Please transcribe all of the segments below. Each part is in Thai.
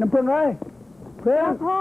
น้ำเพื่องเอ้ยเพื่องพ่อ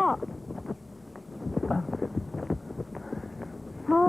พ่อ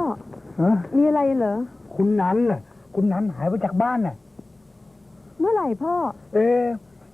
ฮะ มีอะไรเหรอ คุณนันน่ะ คุณนันหายไปจากบ้านน่ะ เมื่อไหร่พ่อ เอ๊ะ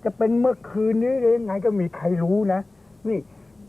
จะเป็นเมื่อคืนนี้เองไงก็มีใครรู้นะ นี่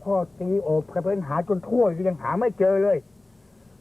พ่อตีโอบกับเป็นหาจนทั่วยังหาไม่เจอเลย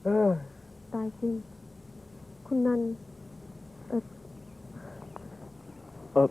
เออ ตายจริง คุณนัน เออ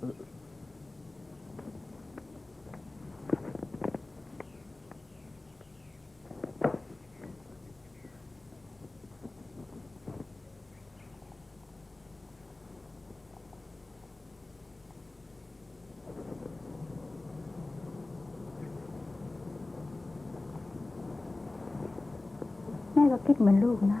ก็คิดเหมือนลูกนะ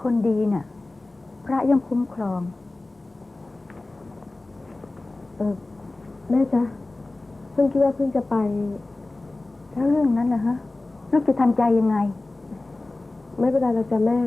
คนดีเน่ะ พระยังคุ้มครอง เออแม่จ๊ะเพิ่งคิดว่าเพิ่งจะไปแล้วเรื่องนั้นล่ะฮะ ลูกจะทำใจยังไง ไม่เป็นไรเราจะแม่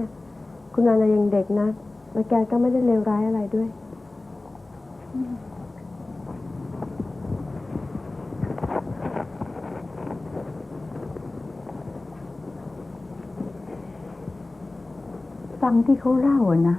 คุณนันน่ะยังเด็กนะแล้วแกก็ไม่ได้เลวร้ายอะไรด้วย ฟังที่เขาเล่าอะนะ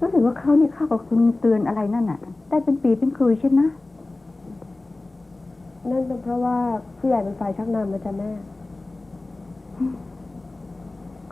รู้สึกว่าเขาเนี่ยเข้ากับคุณเตือนอะไรนั่นน่ะ ได้เป็นปีเป็นคุยใช่ไหมนั่นเป็นเพราะว่าผู้ใหญ่เป็นฝ่ายชักนำมาจ้ะแม่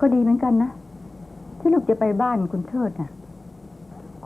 ก็ดีเหมือนกันนะ ที่ลูกจะไปบ้านคุณเทิดน่ะ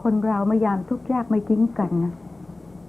คนเราไม่ยามทุกข์ยากไม่ทิ้งกันนะ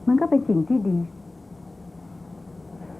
มันก็เป็นสิ่งที่ดี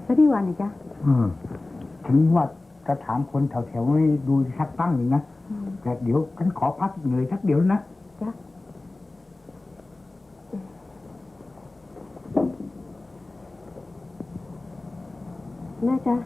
แล้วพี่วันนะจ๊ะ อืม ถึงว่าจะถามคนแถวๆนี้ดูชักตั้งหนึ่งนะ แต่เดี๋ยวฉันขอพักเหนื่อยสักเดี๋ยวนะจ๊ะแม่จ๊ะ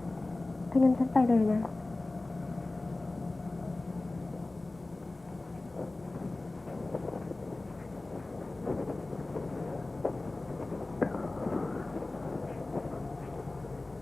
ถ้างั้นฉันไปเลยนะ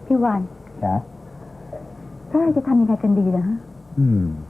พี่วันนะแล้วเราจะทำยังไงกันดีล่ะฮะ อืม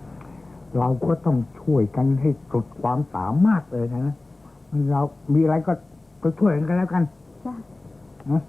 เราก็ต้องช่วยกันให้สุดความสามารถเลยนะเรามีอะไรก็ก็ช่วยกันแล้วกันจ้ะนะ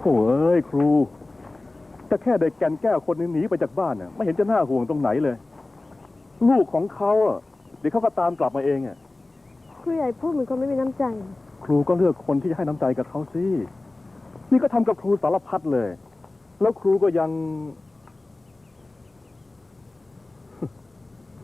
โถ่เอ้ยครู แต่แค่เด็กแก่นแก้วคนหนึงหนีไปจากบ้านน่ะไม่เห็นจะน่าห่วงตรงไหนเลย ลูกของเขาอะเดี๋ยวเขาก็ตามกลับมาเองอะผู้ใหญ่พูดเหมือนคนไม่มีน้ำใจค รูก็เลือกคนที่จะให้น้ำใจกับเขาสินี่ก็ทำกับครูสารพัดเลย แล้วครูก็ยัง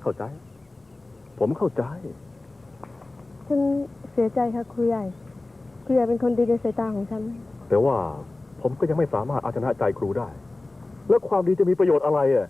เข้าใจ ผมเข้าใจ ฉันเสียใจค่ะครูใหญ่ ครูใหญ่เป็นคนดีในสายตาของฉัน แต่ว่าผมก็ยังไม่สามารถเอาชนะใจครูได้ แล้วความดีจะมีประโยชน์อะไรอะ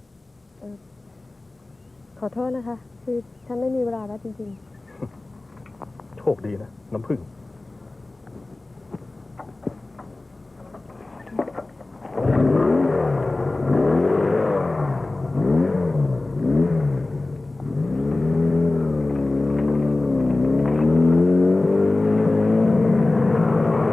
ขอโทษนะคะ คือฉันไม่มีเวลาแล้วจริงโชคดีนะ น้ำผึ้ง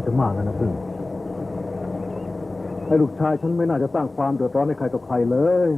จจะมากนะนะพึ่งไอ้ลูกชายฉันไม่น่าจะสร้างความเดือดร้อนให้ใครต่อใครเลย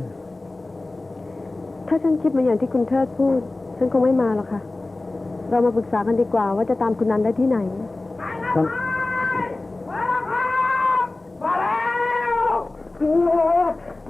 ๆถ้าฉันคิดเหมาอย่างที่คุณเทิดพูด ฉันคงไม่มาหรอกค่ะ เรามาปรึกษากันดีกว่าว่าจะตามคุณนันได้ที่ไหนฉัน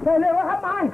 ได้เร็วแล้วครับนาย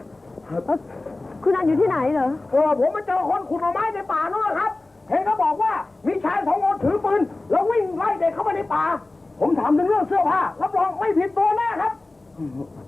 คุณนันอยู่ที่ไหนเหรอ เออผมมาเจอคนขุดหน่อไม้ในป่า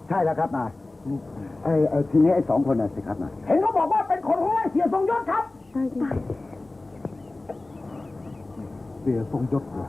ใช่แล้วครับนายไอ้ไอ้ทีนี้ไอ้สองคนน่ะสิครับนายเห็นเขาบอกว่าเป็นคนของไอ้เสียทรงยศครับได้จริงเสียทรงยศเหรอ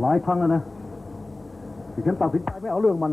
หลายครั้งแล้วนะที่ฉันตัดสินใจไม่เอาเรื่องมัน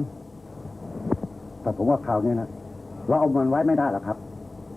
แต่ผมว่าคราวนี้นะเราเอามันไว้ไม่ได้หรอกครับ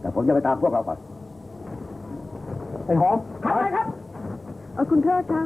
แต่ผมจะไปตามพวกเราก่อนไอ้หอมครับไปครับ เออคุณเทิดคะ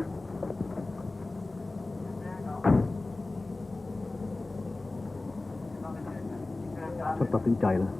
ฉันตั ดสินใจแล้ว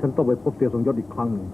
ฉันต้องไปพบเตียสงยศอีกครั้งหนึ่ง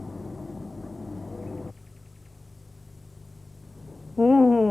อืม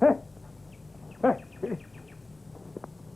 เฮ้ยเฮ้ย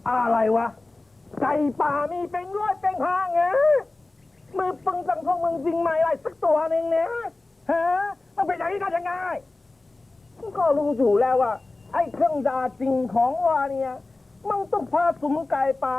อะไรวะ ไก่ป่ามีเป็นร้อยเป็นห้างไงมือปึงจังพวกมึงจริงไหมไรสักตัวหนึ่งเนี่ยฮะมันเป็นอย่างนี้ได้ยังไงก็รู้อยู่แล้วว่า ไอ้เครื่องดาจริงของวาเนี่ย มันต้องพาสุมไก่ป่า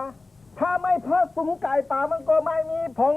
ถ้าไม่พาสุมไก่ป่ามันก็ไม่มีผง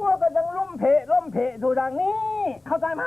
ว่าก็ยังล่มเพะล่มเพะอยู่ดังนี้ เข้าใจไหม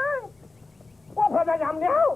ว่าพยายามเดียว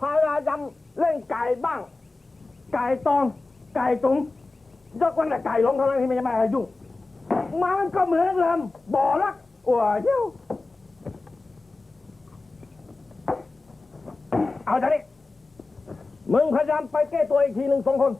พายายำเล่นไก่บ้าง ไก่ตอง ไก่ตุงยกว้นแต่ไก่ล้มเท่านั้นที่ไม่มายุ่งมันก็เหมือนเดิมบ่อลักอัวเยี่ยวเอาจานี้มึงพยายามไปแก้ตัวอีกทีหนึ่งสองคน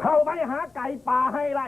เข้าไปหาไก่ป่าให้ไล่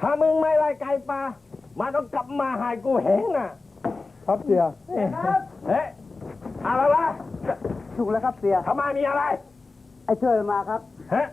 ถ้ามึงไม่ไล่ไก่ป่ามันต้องกลับมาหายกูเห็นน่ะ ครับเสียเฮ้ยอะไรวะถูกแล้วครับเสียทำไมมีอะไร ไอ้เชิญมาครับ ฮะ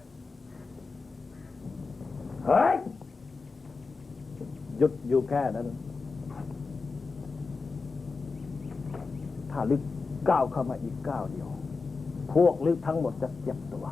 เฮ้ย หยุดอยู่แค่นั้น ถ้าลึกก้าวเข้ามาอีกก้าวเดียว พวกลึกทั้งหมดจะเจ็บตัว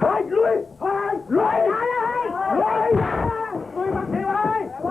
เฮ้ยลุย เฮ้ยลุยนะเฮ้ยลุยมาทีไว้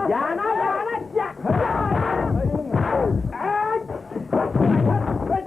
อย่านะอย่านะอย่าเฮ้ยอ้ยเฮ้ย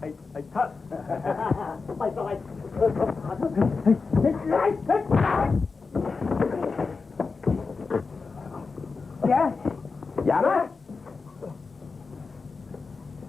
ไอ้ไอ้ท่านไปต่อเฮ้ยเฮ้ยเฮ้ยเฮ้ยเสียอย่านะ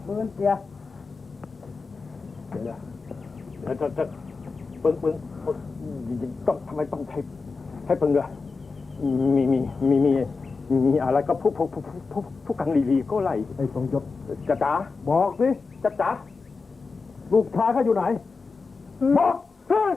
ปืนเสียเดี๋ยวนะเดี๋ยวจะจะปึ้งปึ้งปึ้ง ต้องทำไมต้องให้ให้ปึ้งด้วยมีมีมีมีมีอะไรก็พูดพูดพูดพูดพูดกันดีๆก็ไหลไอ้สงยศจะจ๋าบอกสิจะจ๋าลูกชายเขาอยู่ไหนบอกเฮ้ย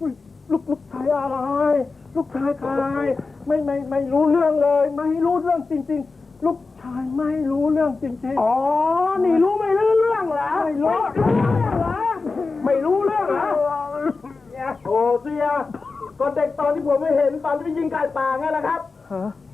อุ๊ยลูกลูกชายอะไร ลูกชายใครไม่ไม่ไม่รู้เรื่องเลย ไม่รู้เรื่องจริง ๆ ลูกชายไม่รู้เรื่องจริงๆอ๋อนี่รู้ไม่รู้เรื่องเหรอไม่รู้เรื่องเหรอไม่รู้เรื่องเหรอ โอ้เสียก็เด็กตอนที่ผมไม่เห็นตอนที่ไปยิงไก่ป่าไงล่ะครับ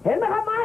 เห็นไหมครับไม่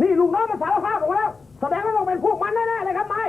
นี่ลุงน้องมาสารภาพบอกแล้ว แสดงว่าต้องเป็นพวกมันแน่ๆเลยครับไม่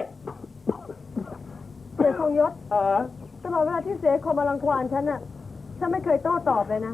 เสียทรงยศเออตลอดเวลาที่เสียคมมารังควานฉันน่ะ ฉันไม่เคยโต้ตอบเลยนะ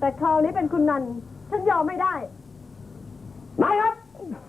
แต่คราวนี้เป็นคุณนัน ฉันยอมไม่ได้ นายครับ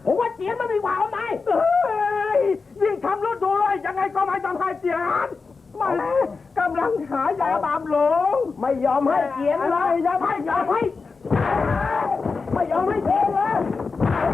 ผมว่าเจียนมันดีกว่าครับนายเฮ้ยยิ่งทำรถดูเลยยังไงก็ไม่ต้องให้เจียนมาแล้วกำลังหายาบามหลง ไม่ยอมให้เจียนเลยไม่ยอมให้ไม่ยอมให้เจียนเลย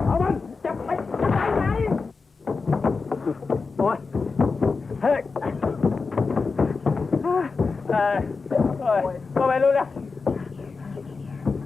เอามันจะไปจะไปไหนโอ้ยเฮ้ยเอ้ยเอ้ยก็ไม่รู้นะ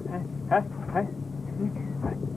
เฮ้ยเฮ้ย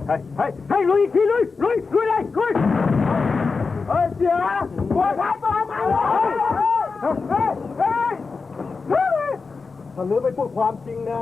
เฮ้ยเฮ้ยเฮ้ยลุยทีลุยลุยลุยเลยลุยเฮ้ยเสียหัวท้ายตัวมาเลยเฮ้ยเฮ้ยเฮ้ยเฮ้ย ถ้าเลือไปพูดความจริงนะ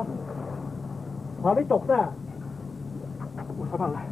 ความไม่ตกแน่พูดเขาบ้างเลย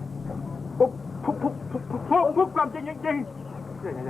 ปุ๊บปุ๊บปุ๊บปุ๊บปุ๊บปุ๊บปุ๊บความจริงจริงๆเดี๋ยวเดี๋ยว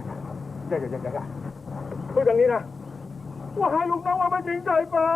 เดี๋ยวเดี๋ยวเดี๋ยวเดี๋ยวพูดอย่างนี้นะ ว่าให้ลูกน้องว่ามันจริงใจป่า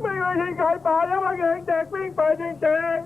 ไม่ว่าจริงใจป่าแล้วมาเห็นเด็กวิ่งไปจริง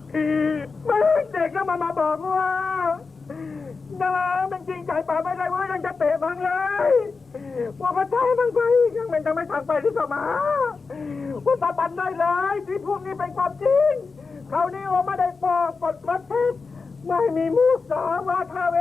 ๆไม่เห็นเด็กแล้วมันมาบอกว่า น้ามันจริงใจป่าไม่ได้ว่ายังจะเตะมันเลยว่ามันใช้มันไปยังมันจะไม่ทางไปที่สมาว่าสาบันได้เลยที่พวกนี้เป็นความจริงเขาวนี้ว่าไม่ได้ปอกปดประเทศไม่มีมูสาวาทาเว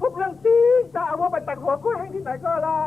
พวกเรื่องจริงจะเอาว่าไปตักหัวกู้แห้งที่ไหนก็ได้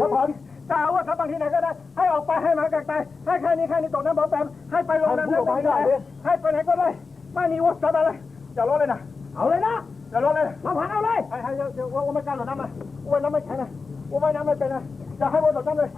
พระพรจะเอาว่าทับบางที่ไหนก็ได้ ให้ออกไปให้มาไกลๆให้แค่นี้แค่นี้ตกน้ำบ่อแปมให้ไปลงน้ำน้ำบ่อได้ให้ไปไหนก็ได้ไม่มีวัสดุอะไรอย่าล้อเลยนะเอาเลยนะ อย่าล้อเลยมาผ่านเอาเลยให้ให้เดี๋ยวว่าไม่กล้าหรอน้ำมาว่าน้ำไม่แข็งนะว่าไม่น้ำไม่เป็นนะอย่าให้วัสดุน้ำเลย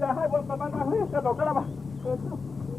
อย่าให้บนประมาณเฮ้ยกระโดดก็ได้ปะ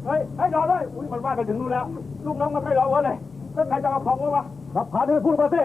เฮ้ยให้รอเลยอุ้ยมันว่ากันถึงนู่นแล้ว ลูกน้องมันไม่รอวะเลยแล้วใครจะมาของวะรับผ่านให้พูดมาสิ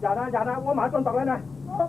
อย่านะอย่านะว่าหมาจนตกเลยนะ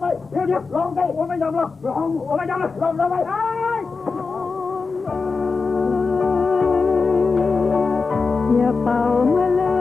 ไปเดี๋ยวเดี๋ยวลองได้ว่าไม่ยอมหรอกลองว่าไม่ยอมเลยลองลองไประเป๋ามาแล้ว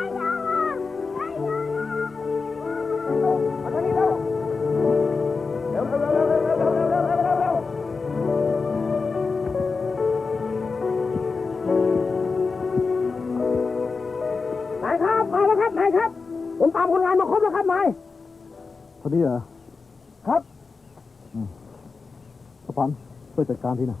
การทีนะ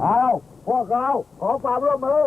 เอาพวกเราขอความร่วมมือ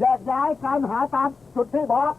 แยกย้ายการหาตามจุดที่บอก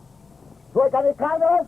ช่วยกันอีกครั้งหนึ่ง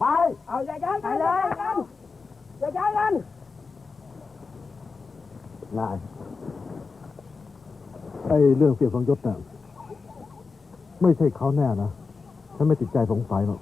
ไปเอาอย่าย้ายกันอย่าย้ายกันอย่าย้ายกันนายไอ้เรื่องเสียสงยศน่ะไม่ใช่เขาแน่นะฉันไม่ติดใจสงสัยหรอก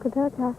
คุณเทิดคะ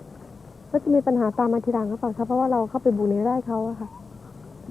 ว่าจะมีปัญหาตามมาทีหลังหรือเปล่าคะเพราะว่าเราเข้าไปบุกในไร่เขาอะค่ะ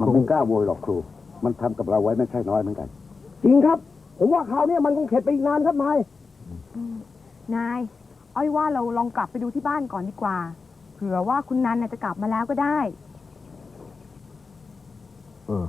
มันไม่กล้าโวยหรอกครู มันทำกับเราไว้ไม่ใช่น้อยเหมือนกัน จริงครับ ผมว่าคราวนี้มันคงเข็ดไปอีกนานครับนายนายอ้อยว่าเราลองกลับไปดูที่บ้านก่อนดีกว่า เผื่อว่าคุณนันน่ะจะกลับมาแล้วก็ได้ เออ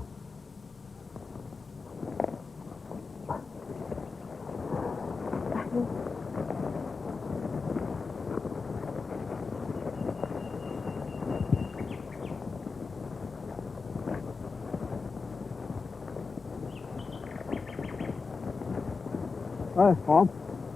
เอ้ยหอม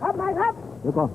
ครับนายครับ เดี๋ยวก่อน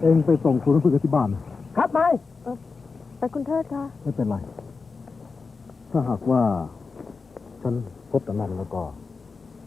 เองไปส่งคุณน้ำพึ่งกันที่บ้านนะครับนายแต่คุณเทิดคะไม่เป็นไร ถ้าหากว่า ฉันพบตำนันแล้วก็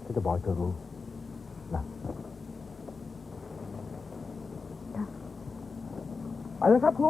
ฉันจะบอกให้เธอรู้นะไปเลยครับครู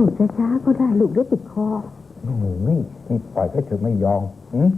เบาๆช้าๆก็ได้ลูกเดี๋ยวติดคอนี่นี่ปล่อยให้เธอไม่ยอมหืม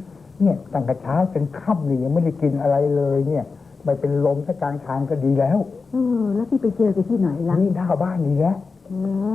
เนี่ยตั้งแต่เช้าจนค่ำนี่ยังไม่ได้กินอะไรเลยเนี่ยไปเป็นลมถ้ากลางทางก็ดีแล้ว เออ แล้วพี่ไปเจอกันที่ไหนล่ะนี่หน้าบ้านนี่แหละเหรอ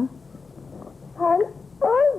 ฉันเอ้ย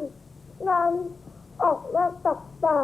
นำออกมาตกป่า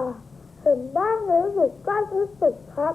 เห็นบ้านรู้สึกก็รู้สึกครับ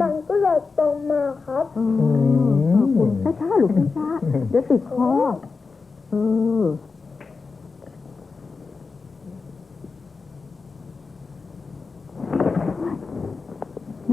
มันก็เลยตรงมาครับเออช้าๆลูกช้าๆเดี๋ยวติดคอเออ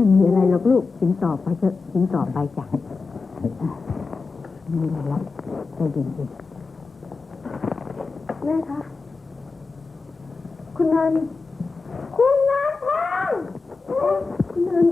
ไม่มีอะไรหรอกลูกกินต่อไปเถอะกินต่อไปจ้ะไม่มีอะไรละใจเย็นๆแม่คะคุณนันคุณนาทองคุณนัน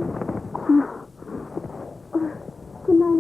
คุณนัน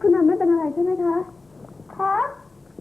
คุณนันไม่เป็นอะไรใช่ไหมคะครับ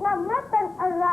นำไม่เป็นอะไร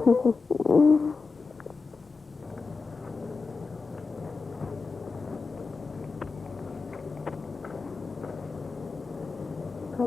ขอ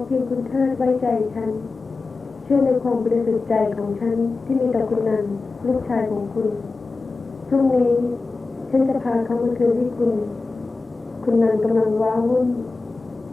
เพียงคุณเทิดไว้ใจฉัน เชื่อในความบริสุทธิ์ใจของฉันที่มีต่อคุณนันลูกชายของคุณพรุ่งนี้ฉันจะพาเขามาคืนให้คุณ คุณนันกำลังว้าวุ่น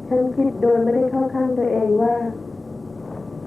ฉันคิดโดยไม่ได้เข้าข้างตัวเองว่า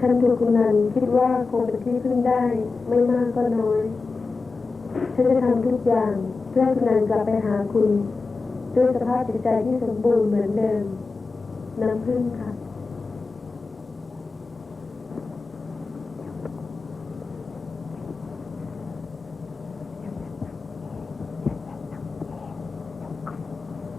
ฉันถูกคุณนันคิดว่าคงเป็นที่พึ่งได้ ไม่มากก็น้อยฉันจะทำทุกอย่างเพื่อคุณนันกลับไปหาคุณ ด้วยสภาพจิตใจที่สมบูรณ์เหมือนเดิมน้ำพึ่งค่ะ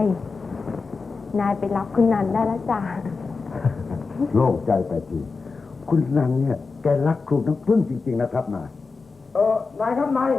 นายนายไปรับคุณนันได้แล้วจ้ะ โล่งใจไปที คุณนันเนี่ย แกรักครูน้ำพึ่งจริง ๆ นะครับนาย เออนายครับนาย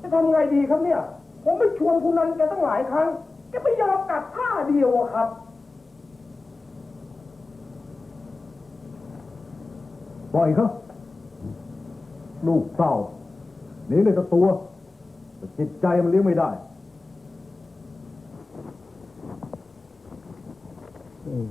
จะทำไงดีครับเนี่ย ผมไปชวนคุณนันแกตั้งหลายครั้งแกไม่ยอมกลับท่าเดียวอะครับ ปล่อยเขาลูกเศร้าเลี้ยงได้แต่ตัว แต่จิตใจมันเลี้ยงไม่ได้ เอ๋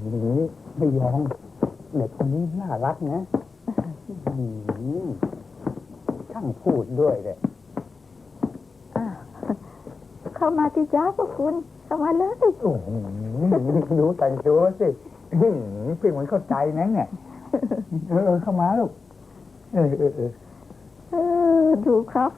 ไม่ยอมเด็กคนนี้น่ารักนะอืมช่างพูดด้วยเลยเข้ามาที่จ้าพวกคุณ เข้ามาเลย โอ้โหดูแต่งตัวสิอื้อหือเพียงมันเข้าใจนะเนี่ยเออเออเข้ามาลูกเออเออเออเออ ดูครับ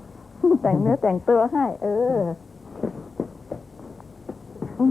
แต่งเนื้อแต่งตัวให้ เออคุณ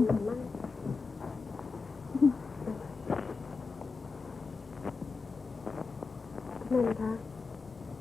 นันคะ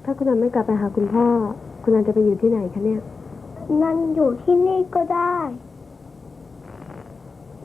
ถ้าคุณนันไม่กลับไปหาคุณพ่อ คุณนันจะไปอยู่ที่ไหนคะเนี่ย นันอยู่ที่นี่ก็ได้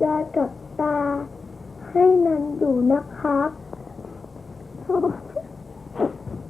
ยายกับตา ให้นันอยู่นะครับ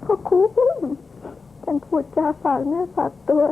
พ่อคุณฉันพูดจาฝากเนื้อฝากตัว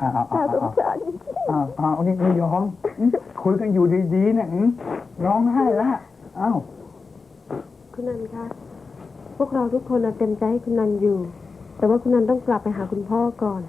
อ้าวน่าอ้าวสงอ้าวสารจริงอ้าวอ้าวนี่ไม่ยอมอื้อคุยกันอยู่ดีๆเนี่ยอื้อร้องไห้ละอ้าว คุณนันคะพ วกเราทุกคนน่ะเต็มใจให้คุณนันอยู่ แต่ว่าคุณนันต้องกลับไปหาคุณพ่อก่อน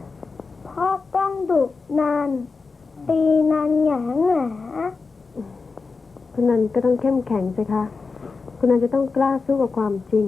พ่อต้องดุนันตีนันหงาหงาคุณนันก็ต้องเข้มแข็งสิคะ คุณนันจะต้องกล้าสู้กับความจริง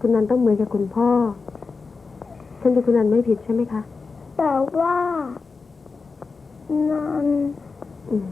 คุณนันต้องเหมือนกับคุณพ่อ ฉันดูคุณนันไม่ผิดใช่ไหมคะ แต่ว่า นันอืม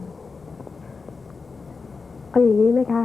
เอาอย่างนี้ไหมคะ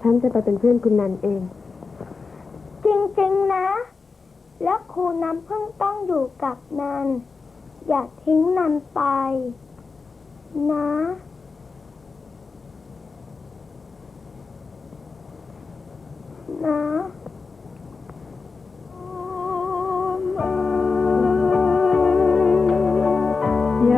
ฉันจะไปเป็นเพื่อนคุณนันเองจ ริงๆนะ และครูน้ำพึ่งต้องอยู่กับนัน อย่าทิ้งนันไป นะ นะ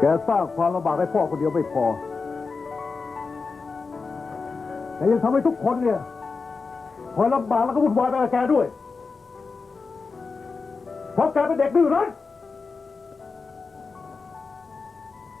แกสร้างความลำบากให้พ่อคนเดียวไม่พอ แต่ยังทำให้ทุกคนเนี่ยคอยลำบากแล้วก็วุ่นวายไปกับแกด้วย เพราะแกเป็นเด็กดื้อรั้น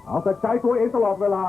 เอาแต่ใจตัวเองตลอดเวลา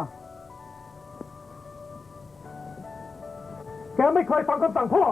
แกไม่เคยฟังคำสั่งพ่อ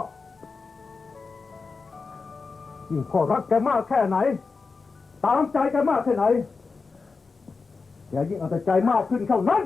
ยิ่งพ่อรักแกมากแค่ไหน ตามใจแกมากแค่ไหน แกยิ่งเอาแต่ใจมากขึ้นเท่านั้น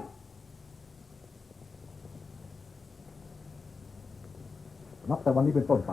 นับแต่วันนี้เป็นต้นไป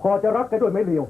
พอจะรักแกด้วยไม่เลียว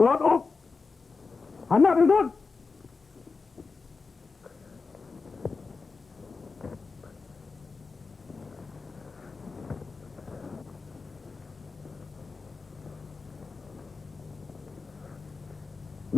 กอดอกหันหน้าไปนู่น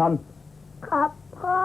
นั่นครับพ่อ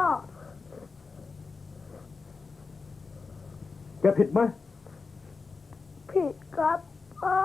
แกผิดไหม ผิดครับพ่อ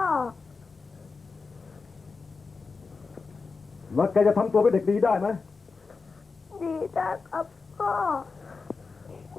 แล้วแกจะทำตัวเป็นเด็กดีได้ไหม ดีได้ครับพ่อ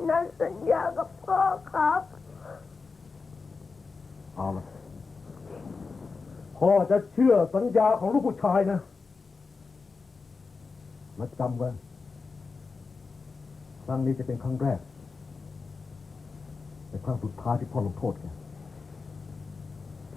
นันสัญญากับพ่อครับ เอาละพ่อจะเชื่อสัญญาของลูกผู้ชายนะ มาจำไว้ครั้งนี้จะเป็นครั้งแรกเป็นครั้งสุดท้ายที่พ่อลงโทษแก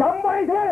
จำไว้ที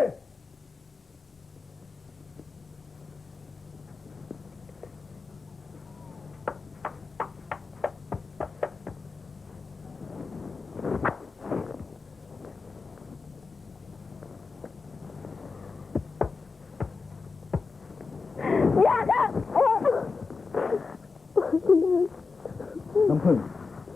น้ำพึ่ง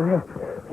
ทำไมทำอย่าง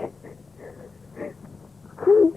นี้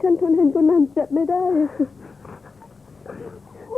ฉันทนเห็นคุนันเจ็บไม่ได้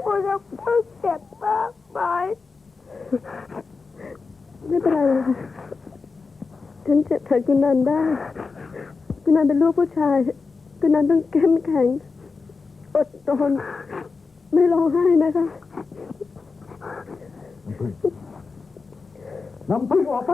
คุณน้ำพึ่งเจ็บมากไหมไม่เป็นไรเลยฉันเจ็บแทนคุณนันได้คุณนันเป็นลูกผู้ชาย คุณนันต้องเข้มแข็ง อดทน ไม่ร้องไห้นะคะน้ำพึ่งออกไป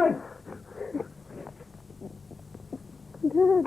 คุณ เทิด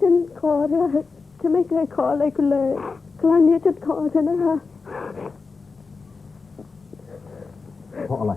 ฉันขอเถอะฉันไม่เคยขออะไรคุณเลย ครั้งนี้ฉันขอเถอะนะคะ เพราะอะไร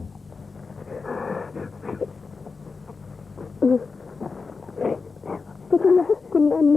ก็คุณรักคุณนัน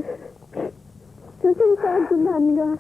ฉันสงสารคุณนันค่ะ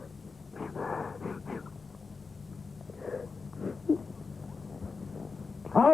เอา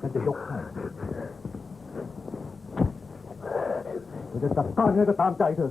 ฉันจะยกให้ฉันจะจัดการยัง ไงก็ตามใจเธอ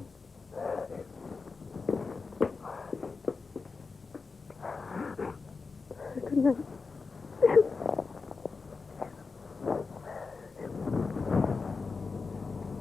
คุณนัน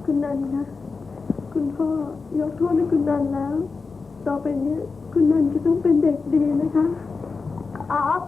คุณนันคะคุณพ่อยกโทษให้คุณนันแล้ว ต่อไปนี้คุณนันจะต้องเป็นเด็กดีนะคะครับ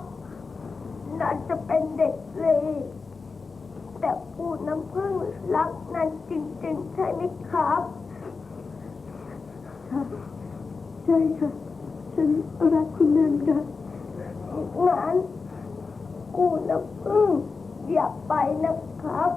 นันจะเป็นเด็กเลยแต่ปูน้ำพึ่งรักนันจริง ๆ ใช่ไหมครับ ค่ะ ใช่ค่ะ ฉันรักคุณนันค่ะงั้นกูน้ำพึ่งอย่าไปนะครับ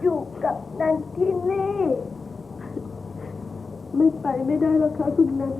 อยู่กับนันที่นี่ ไม่ไปไม่ได้หรอกค่ะคุณนัน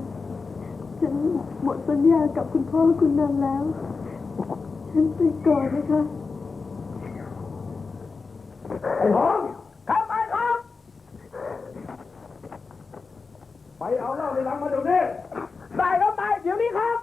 ฉันหมดสัญญากับคุณพ่อคุณนันแล้ว ฉันไปก่อนนะคะ ไอ้หงครับไปครับ ไปเอาเหล้าในหลังมาเดี๋ยวนี้ได้ครับไปเดี๋ยวนี้ครับ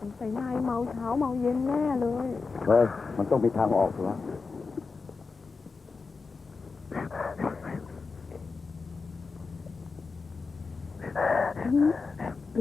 สงสัยนายเมาเช้าเมาเย็นแน่เลย เฮ้ยมันต้องมีทางออกถูกไหม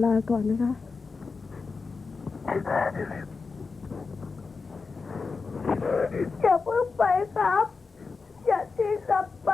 ลาก่อนนะคะ อย่าเพิ่งไปครับ อย่าทิ้งกลับไป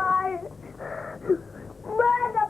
แม่จะพึ่งแม่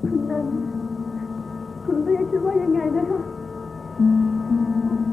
คุณนันคุณเรียกฉันว่ายังไงนะคะ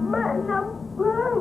แม่น้ำพึ่ง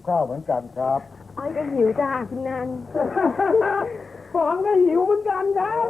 งก็หิวข้าวเหมือนกันครับ อ้อยก็หิวจ้าคุณนันฟองก็หิวเหมือนกันครับ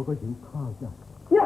我个人卡下。呀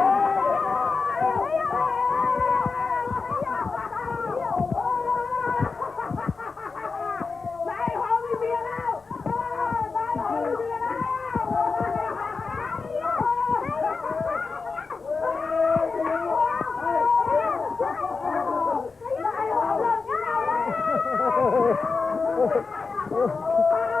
！Oh,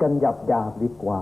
กันหยาบหยาบดีกว่า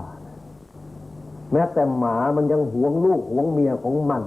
แม้แต่หมามันยังหวงลูกหวงเมียของมัน